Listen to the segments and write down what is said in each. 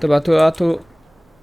Dobra, to ja tu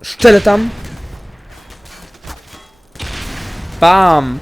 szczelę tam. Bam!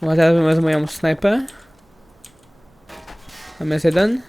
Dobra, teraz wezmę moją snajpę. Tam jest jeden.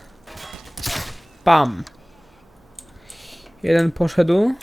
Bam! Jeden poszedł.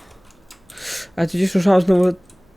A tu gdzieś znowu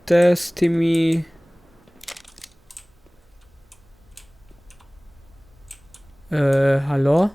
te z tymi... Eee, halo?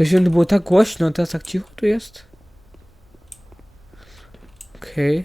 To było tak głośno, teraz tak cicho tu jest? Okej.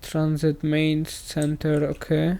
Transit Main Center, okej.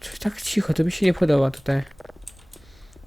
Coś tak cicho, to mi się nie podoba tutaj.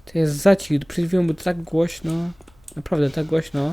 To jest za cicho, przed chwilą było tak głośno. Naprawdę tak głośno.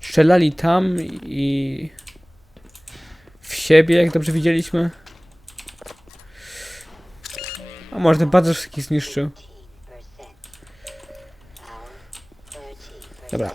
Strzelali tam i... W siebie, jak dobrze widzieliśmy. A może ten bardzo wszystkich zniszczył. Dobra.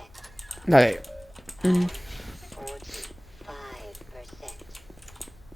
Dalej. Mm.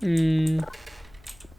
Mm.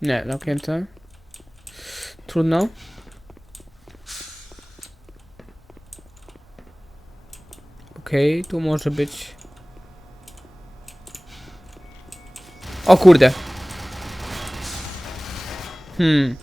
Nie, zamknięte. Trudno. Okej, tu może być... O kurde. Hmm.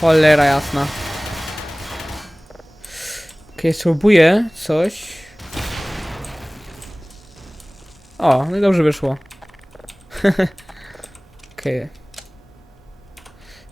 Cholera jasna. Okej, spróbuję coś. O, no i dobrze wyszło. Okej.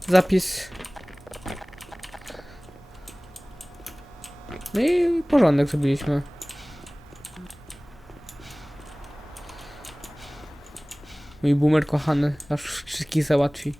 Zapis. No i porządek zrobiliśmy. Mój boomer kochany, aż wszystkich załatwi.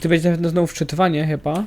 To będzie na pewno znowu wczytywanie chyba.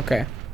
Okej.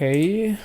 Okej.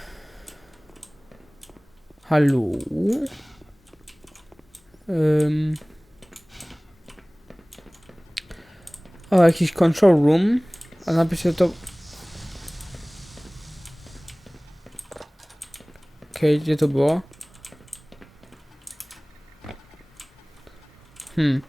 Halo. Ym. O, jakiś control room. A napiszę to... Okej, gdzie to było? Hmm.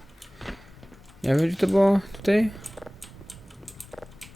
Nie wiem, gdzie to było tutaj?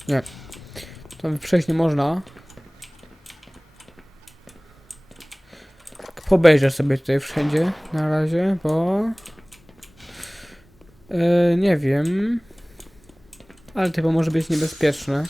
Nie. Tam przejść nie można. Pobejrzę sobie tutaj wszędzie na razie, bo... Yy, nie wiem. Ale to może być niebezpieczne.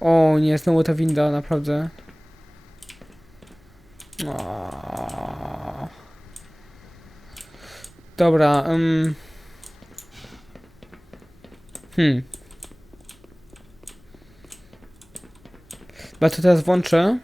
O nie, znowu ta winda, naprawdę. Aaaa. Dobra, um... Hmm. Chyba to teraz włączę.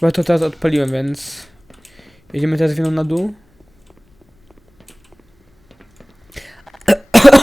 Chyba to teraz odpaliłem, więc... Jedziemy teraz winą na dół.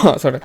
Sorry.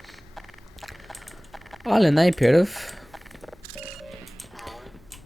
Ale najpierw...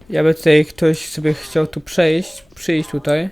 Ja by tutaj ktoś sobie chciał tu przejść, przyjść tutaj,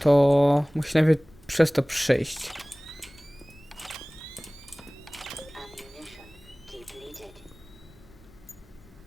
to musi najpierw przez to przejść.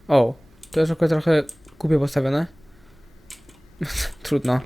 O, to jest akurat trochę głupio postawione. Trudno.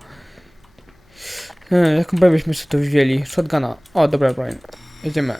Hmm, jaką broń byśmy sobie tu wzięli? Shotguna. O, dobra broń. Jedziemy.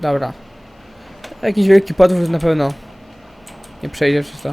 Dobra. Jakiś wielki potwór na pewno nie przejdzie przez to.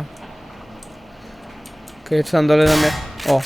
Okej, okay, co na dole na mnie... O!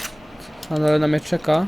Na dole na mnie czeka.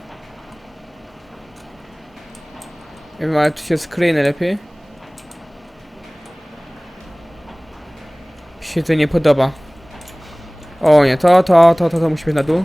Nie wiem, ale tu się skryje najlepiej. Się to nie podoba. O nie, to, to, to, to, to musi być na dół.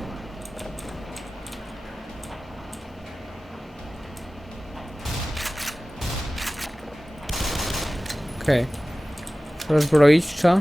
Okej. Okay. Rozbroić trzeba.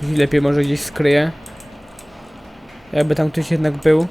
Tu lepiej może gdzieś skryje. Jakby tam ktoś jednak był.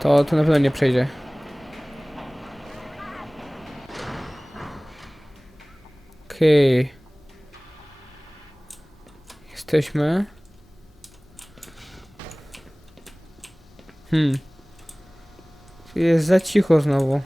To tu na pewno nie przejdzie. Okej. Okay. Jesteśmy. Hmm. Jest za cicho znowu.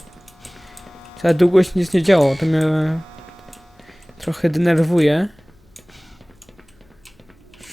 Za długo się nic nie działo, to mnie trochę denerwuje.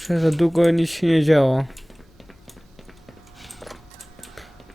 Że za długo nic się nie działo.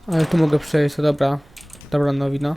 Ale tu mogę przejść, to dobra. Dobra nowina.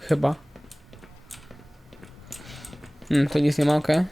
Chyba. Hmm, to nic nie ma, okej.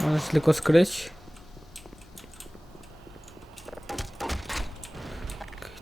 Możesz tylko skryć.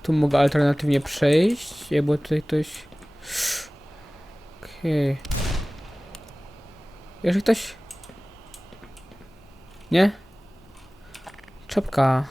Tu mogę alternatywnie przejść, bo tutaj ktoś... Okej. Jeżeli ktoś... Nie? Czapka.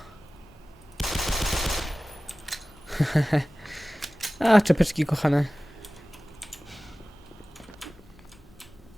A, czepeczki kochane.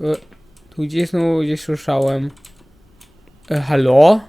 E, tu gdzieś znowu gdzieś słyszałem. E, halo?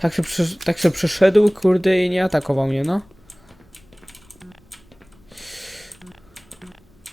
Tak się, tak się przyszedł, kurde, i nie atakował mnie, no.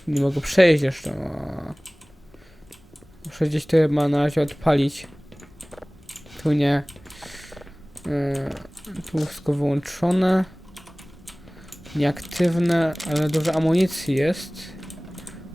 Nie mogę przejść jeszcze. No. Muszę gdzieś to chyba na razie odpalić. Tu nie. Yy, tu wszystko wyłączone. Nieaktywne, ale dużo amunicji jest.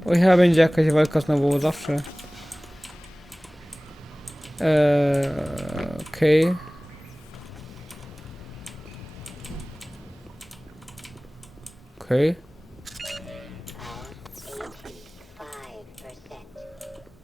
O, chyba będzie jakaś walka znowu, zawsze. Eee, okej. Okej.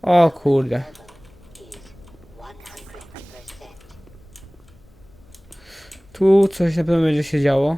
O kurde. Tu coś na pewno będzie się działo.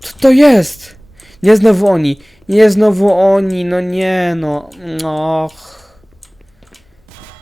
Co to jest? Nie znowu oni. Nie znowu oni. No nie no. Och.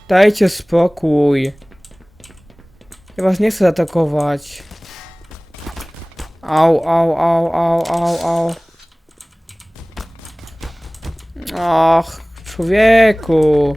Dajcie spokój. Ja was nie chcę atakować. Au, au, au, au, au, au. Och, człowieku.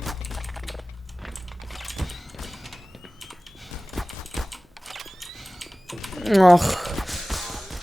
Och.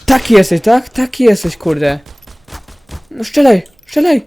Taki jesteś, tak? Taki jesteś, kurde. No strzelaj, strzelaj.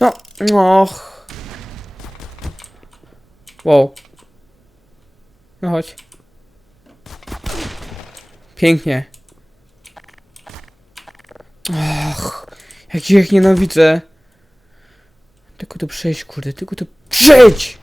No, och. Wow. No chodź. Pięknie. Och, jak ich nienawidzę. Tylko tu przejść, kurde, tylko tu przejdź!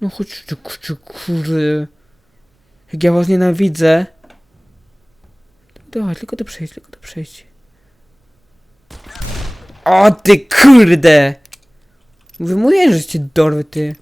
No chodź, kurde. Jak ja was nienawidzę. Dawaj, tylko to przejść, tylko to przejść. O ty kurde! Mówię, że cię dorwy, ty.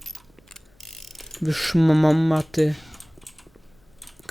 Wysz.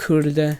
Kurde.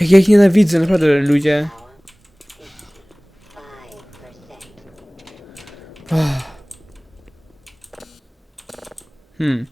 Jak ja ich nienawidzę, naprawdę, ludzie. Oh. Hmm.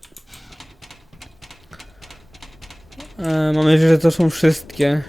E, mam nadzieję, że to są wszystkie.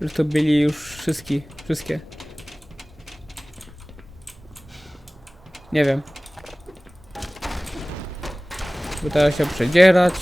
Że to byli już wszystkie. Wszystkie. Nie wiem. Teraz się przedzierać.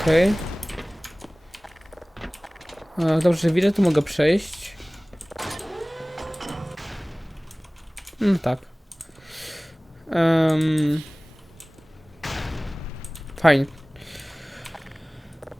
Okej. E, Dobrze, widzę, tu mogę przejść. No tak. Um, fajnie.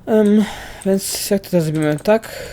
Um, więc jak to teraz zrobimy? Tak?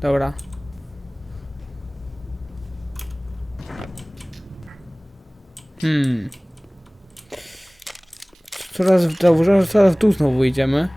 Dobra. Hmm. Coraz, zauważyłem, że coraz w dół znowu idziemy.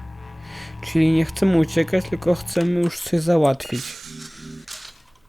Czyli nie chcemy uciekać, tylko chcemy już coś załatwić.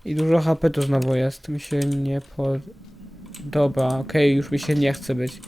I dużo HP tu znowu jest. Mi się nie podoba. Okej, już mi się nie chce być.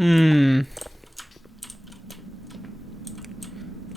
Mmm.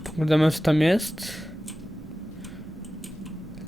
Poglądamy co tam jest.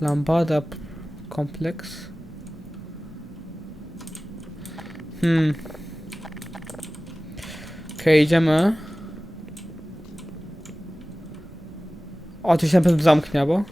Lambada kompleks. Hmm. Okej, idziemy. O, to się na pewno zamknie, bo.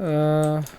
Eee...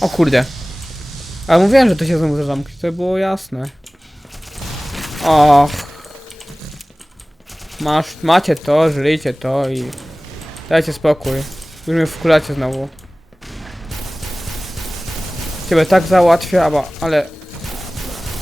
O kurde. Ale mówiłem, że to się znowu zamknie, to było jasne. Och. Masz, macie to, żyjcie to i... Dajcie spokój. Już mnie wkulacie znowu. Ciebie tak załatwię, albo, ale...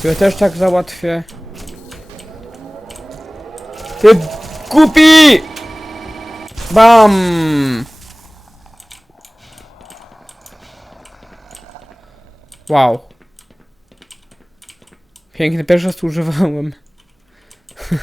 Ciebie też tak załatwię. Ty głupi! Bam! Wow. Piękny, pierwszy raz używałem.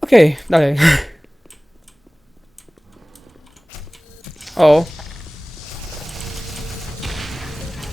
Okej, dalej. O.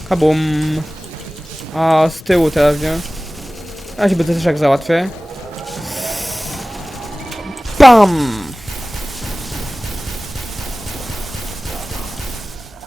Kabum. A z tyłu teraz, nie? Ja się będę też jak załatwię. Bam!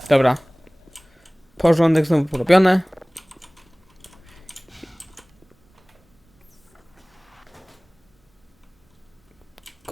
Dobra. Porządek znowu porobiony.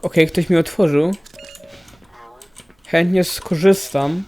Okej, ktoś mi otworzył. Chętnie skorzystam.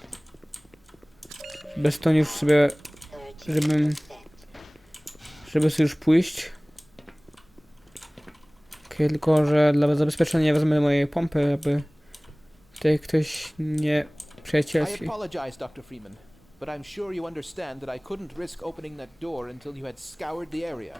Bez to już sobie, żebym, żeby sobie już pójść. Okej, tylko że dla zabezpieczenia wezmę mojej pompy, aby tutaj ktoś nie I przyjacielski. apologize, Dr. Freeman, but I'm sure you understand that I couldn't risk opening that door until you had scoured the area.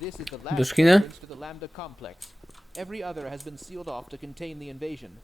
This is the last entrance to the Lambda complex. Every other has been sealed off to contain the invasion.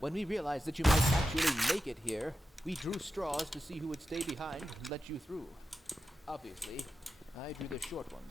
When we realized that you might actually make it here, we drew straws to see who would stay behind and let you through. Obviously, I drew the short one.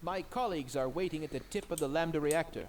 My colleagues are waiting at the tip of the Lambda reactor.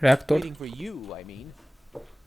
Reaktor? Waiting for you, I mean.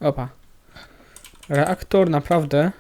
Opa. Reaktor, naprawdę.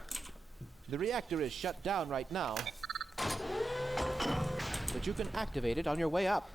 The reactor is shut down right now. But you can activate it on your way up.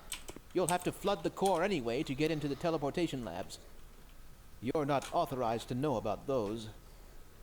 You'll have to flood the core anyway to get into the teleportation labs. You're not authorized to know about those.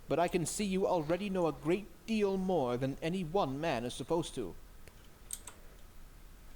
But I can see you already know a great deal more than any one man is supposed to.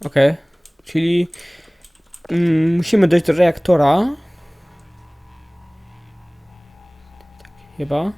Okej. Czyli mm, musimy dojść do reaktora. Chyba.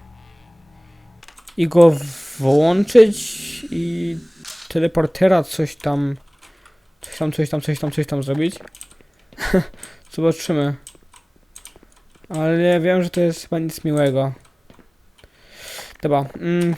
I go włączyć i teleportera coś tam coś tam, coś tam, coś tam, coś tam zrobić. Zobaczymy. Ale wiem, że to jest chyba nic miłego. Dobra, mm,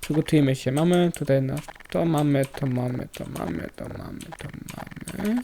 przygotujmy się. Mamy tutaj nasz to mamy, to mamy, to mamy, to mamy, to mamy.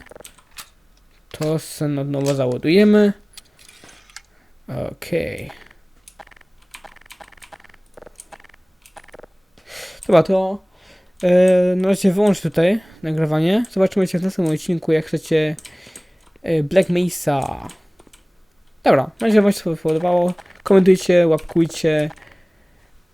To se na nowo załadujemy. Okej. Dobra, to e, na razie wyłącz tutaj nagrywanie. Zobaczymy się w następnym odcinku, jak chcecie e, Black Mesa. Dobra, nadzieję, że Wam się podobało. Komentujcie, łapkujcie,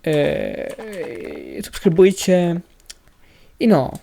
e, subskrybujcie. I no,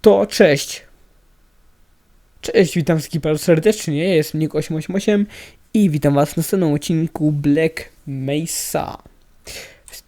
to cześć. Cześć, witam wszystkich bardzo serdecznie, jestem Nick888 i witam was w następnym odcinku Black Mesa. W,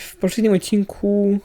w poprzednim odcinku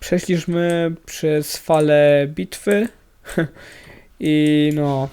przeszliśmy przez falę bitwy i no...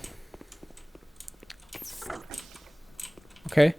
Okej.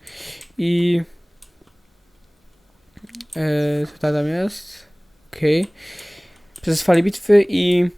I... E, co tam jest? Okej przez fali bitwy i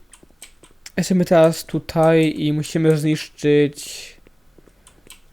jesteśmy teraz tutaj i musimy zniszczyć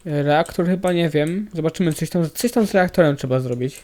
reaktor chyba, nie wiem. Zobaczymy, coś tam, coś tam z reaktorem trzeba zrobić.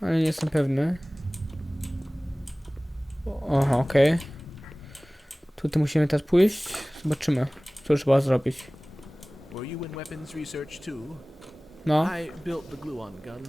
Ale nie jestem pewny. Aha, okej. Tutaj musimy teraz pójść. Zobaczymy, co trzeba zrobić. Were you in weapons research too? No, I built the gluon gun,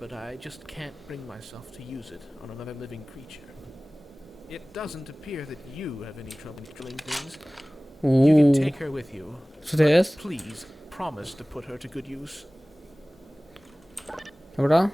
but I just can't bring myself to use it on another living creature. It doesn't appear that you have any trouble killing things. You can take her with you. co to jest? Please promise to put her to good use. Dobra.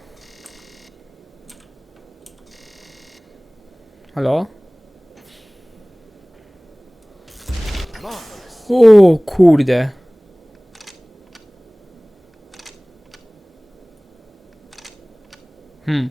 Halo? O kurde. Hmm.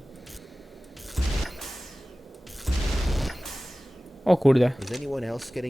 O kurde.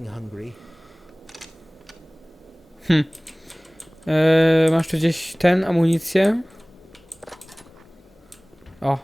Hungry? Eee, masz tu gdzieś ten, amunicję? O.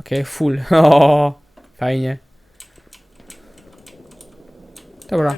Okej, full. O, fajnie. Dobra.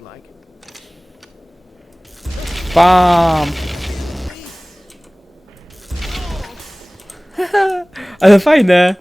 Like. Bam! Ale fajne!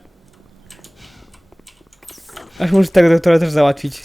Aż muszę tego doktora też załatwić.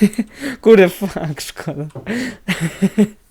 Kurde, fuck, szkoda.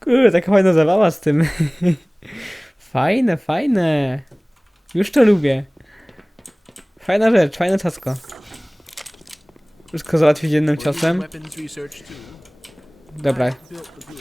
Kurde, taka fajna zabawa z tym. Fajne, fajne. Już to lubię. Fajna rzecz, fajne cacko. Wszystko załatwić jednym ciosem. Dobra,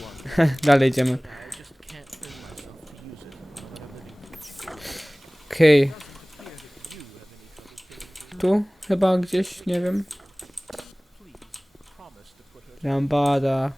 dalej idziemy. Okej, things. tu chyba gdzieś, nie wiem. Lambada,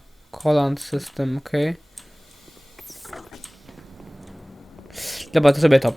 Collant System, okej. Dobra, to sobie to.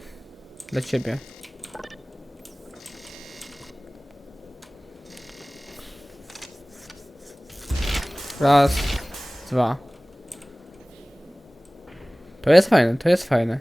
Dla ciebie. Raz, dwa. To jest fajne, to jest fajne.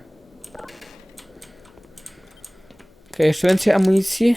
Okej, jeszcze więcej amunicji.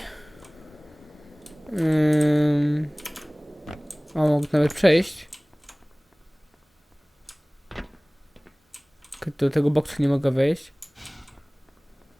Ym... O, mogę nawet przejść. Do tego boksu nie mogę wejść.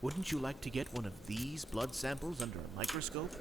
Wouldn't you like to get one of these blood samples under a microscope?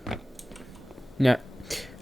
Nie.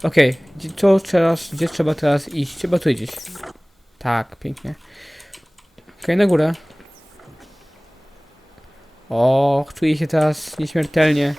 Okej, gdzie, co teraz, gdzie trzeba teraz iść? Trzeba tu gdzieś. Tak, pięknie. Okej, na górę. O, czuję się teraz nieśmiertelnie.